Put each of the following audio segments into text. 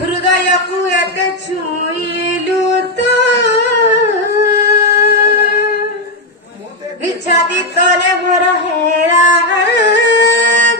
হৃদয়কু এত ছুঁইলু তো। বিছাদি তলে মোর হেরা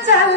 চাল।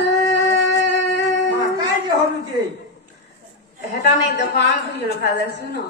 হেটা নাই দেখো আমি তুই জন খাদা শুনো?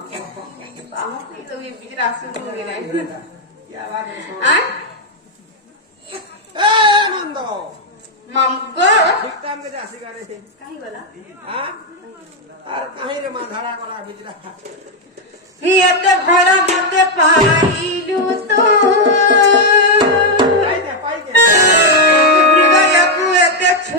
আমার তো হ্যাঁ? একটা ঘোড়া হতে পারে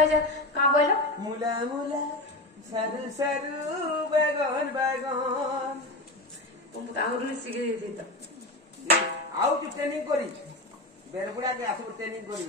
हो जाए कहाँ बोलो मुला मुला सरु सरु बगन बगन तुम कांगरू सीखे दी थी तो आओ तू ट्रेनिंग करी बेलबुड़ा के आसुर ट्रेनिंग करी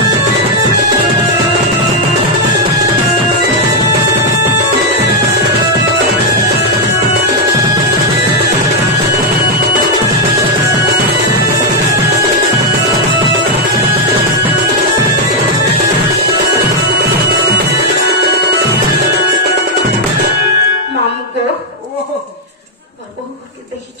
আমাকে দেখিছ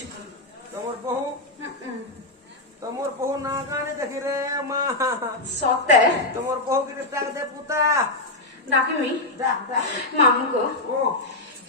তোমার বহু তোমার বহু না গানে দেখি রে মা সতে তোমার বহু কি ডাক দে পুতা ডাকি মি ডাক ডাক মামু গো ও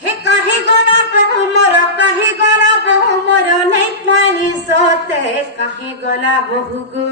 হে কাহি গড়া প্রভু মোর কাহি গড়া বহু মোর নাই পানি সতে কাহি গলা বহু গো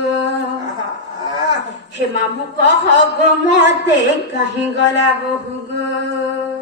হে মামু কহ গো মতে কাহি গলা বহু গো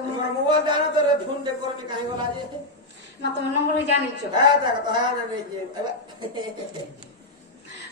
তোমার মোবাইল জানো তোর ফোন দে করবি কাহি গলা যে মা তোমার নম্বর হয়ে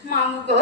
মামু গো।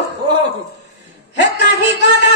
হে কাহি গো না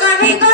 কাহি গো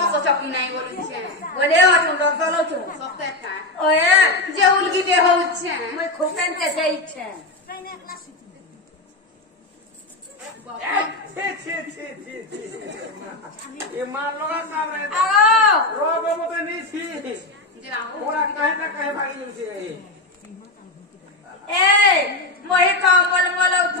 মহি খাও মলমল উঠ।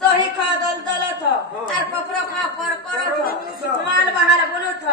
দহি খাও দল দল উঠ। আর কপড় খাও কর কর মাল বাহার বুলুঠ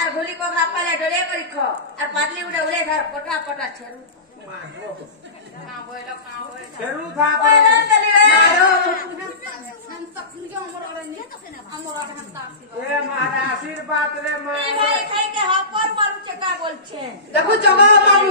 আর ঘুলি কোগড়া পালে ডলে করি খাও আর পাতলি উড়ে উড়ে ধর কটা কটা ছেড়ু ফেরু থা এ মারা আশীর্বাদ রে মা ভাই খাইকে হপর মারু চেকা বলছেন দেখো জগা মারু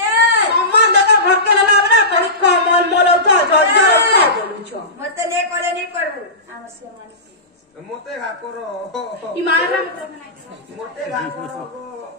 এ সম্মান দাদা ভক্ত না আমরা পরীক্ষা মন বলো তো জজ বলছো মতে নে কলে নি করব আমার সে মান মতে ঘা করো ই মারা মতে ঘা করো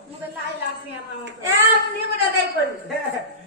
মতে লাই লাসি আমার এ আপনি বড় দেই করি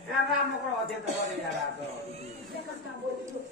এ রাম করে অধে তো করে যারা তো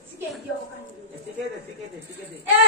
শিখে দে শিখে দে শিখে দে ए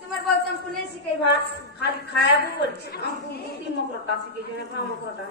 তোমার বউ চম্পু নেই শিখাই ভাত খালি খায়াবু বলছি আম পুতি মকরটা শিখে জনে মা মকরটা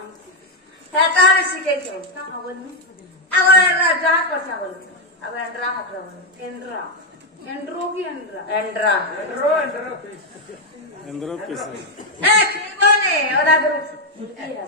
সেটা আমি শিখাইছো আগর এন্ড্রা যা করছা বল আগর এন্ড্রা হাকরা বল এন্দ্রা এন্ড্রো কি এন্ড্রা এন্ড্রা এন্ড্রো এন্ড্রো Andrò che sei? এ কি বলে ওরা গুরু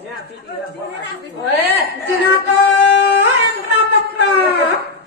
ইয়া ঠিক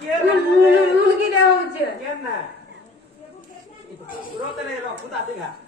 उनकी देव उनकी देव उनकी देव उनकी देव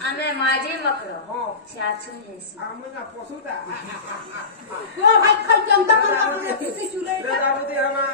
ଆମେ ମାଝି ମକର ଚାଛୁ ହେସି ଆମେ ନା ପଶୁଟା ଓ ଭାଇ ଖାଇ ଜନ୍ତା କଲା ସେ ଚୁଲେଇ ଦାରୁଦି ଆମା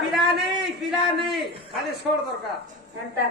ପିଲା ନେଇ ପିଲା ନେଇ ଖାଲି ସୋର ଦରକାର ଘଣ୍ଟା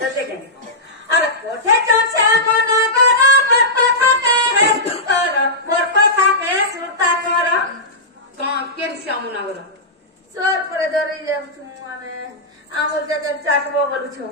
ଜଲ୍ଦି କେ ଆରେ କୋଠେ ଚୋଛା ବନଗର ପତ ଥକେ ହେସି କାମନା କର ସୋର ପରେ ଧରି ଯାଉଛୁ ଆମେ ଆମର ଜାଗାରେ ଚାଟବ ବୋଲୁଛୁ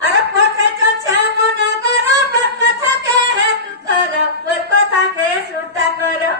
ଆରେ ପଠାଇଛ ଚାମନା କର ବରକଥା କେ ହେତୁ କର ବରକଥା କେ ସୁତା କର